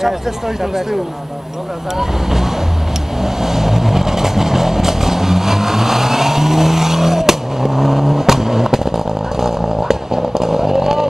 czapce stoi tu z tyłu. Dobra, zaraz.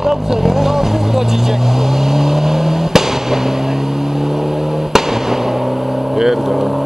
Dobrze. Pierdolę.